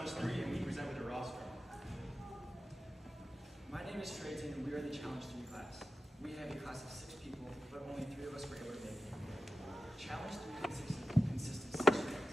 Challenge 3 and we present with a roster. My name is Trayton and we are the Challenge 3 class. We have a class of six people, but only three of us were able to make it. Challenge 3 consists of, consists of six strands.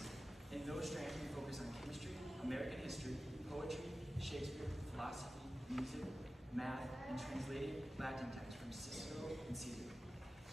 In those strands, we focus on chemistry, American history, poetry, Shakespeare, philosophy, music, math, and translating Latin texts from Cicero and Caesar.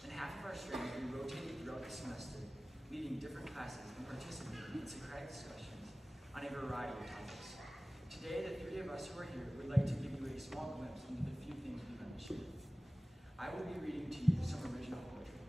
In half of our strands, we rotated throughout variety of topics. Today, the three of us who are here would like to give you a small glimpse into the few things we've done this year. I will be reading to you some original poetry.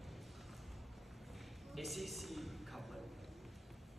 SAC couplet.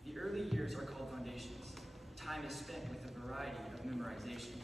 The early years are called foundations. Time is spent with a variety of memorizations.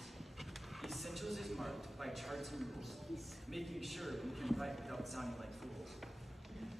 Essentials is marked by charts and rules, making sure we can write without sounding like fools.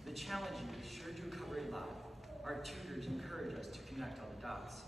The challenge is sure to cover a lot. Our tutors encourage us to connect all the dots.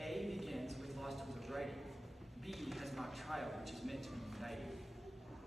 A begins with of writing. B has mock trial, which is meant to be united.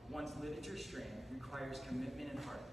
One's literature strand requires commitment and heart,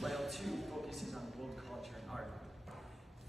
while two focuses on world culture and art.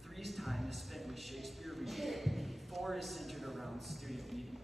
Three's time is spent with Shakespeare reading. Four is centered around student meeting.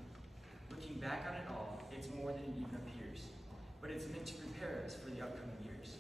Looking back on it all, it's more than it even appears, but it's meant to prepare us for the upcoming years.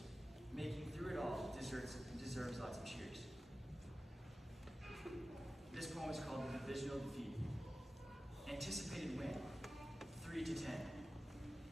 Making through it all deserves, deserves lots of cheers. This poem is Divisional Defeat. Anticipated win, 3 to 10.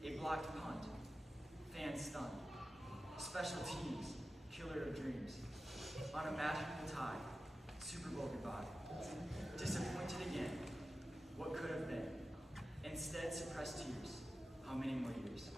A blocked punt, fans stunned. Special teams, killer of dreams. On a magical tie, Super Bowl goodbye. Disappointed again, what could have been. Instead, suppressed tears. How many more years?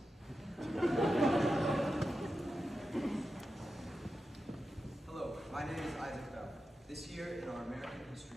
Hello, my name is Isaac Bell. This year in our American history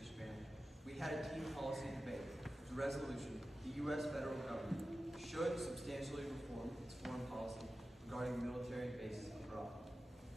we had a team policy debate the resolution the U.S. federal government should substantially reform its foreign policy regarding military bases abroad.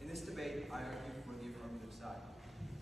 In this debate, I argue for the affirmative side.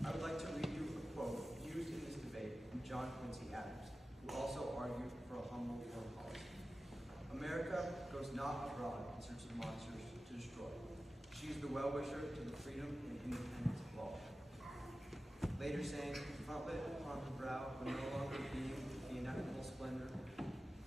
I would like to read you a quote used in this debate from John Quincy Adams, who also argued for a humble foreign policy. America goes not abroad in search of monsters to destroy. She is the well-wisher to the freedom and independence of all. Later saying, frontlet upon her brow would no longer be the ineffable splendor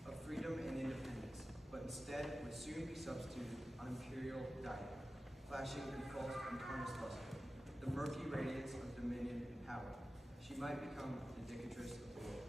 of freedom and independence, but instead would soon be substituted on imperial diadem, flashing in false and tarnished luster, the murky radiance of dominion and power. She might become the dictatress of the world.